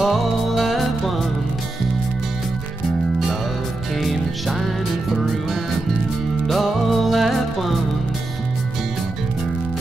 all at once. Love came shining through, and all at once.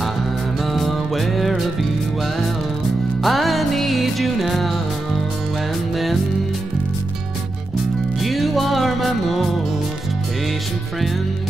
I'm aware of you well. I need you now and then. You are my most patient friend,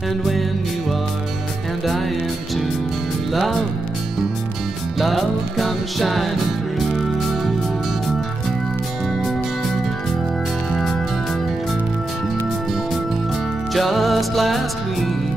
and when you are, and I am too, love, love comes shining Just last week,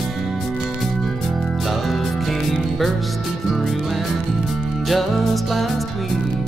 love came bursting through, and just last week,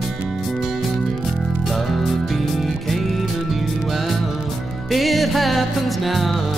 love became a new well. It happens now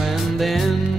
and then.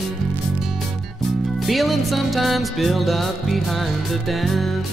Feelings sometimes build up behind the dam,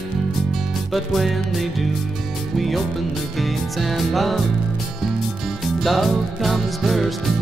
but when they do, we open the gates and love, love comes bursting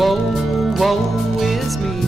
Woe, woe is me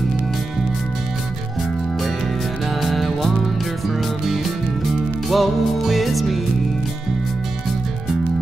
when I wander from you. Woe is me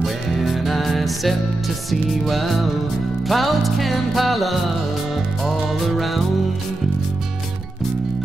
when I set to sea. Well, clouds can pile up all around.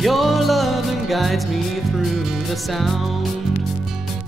Your loving guides me through the sound,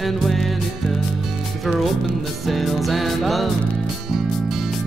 and when it does, throw open the sails and love,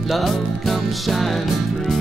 love comes shining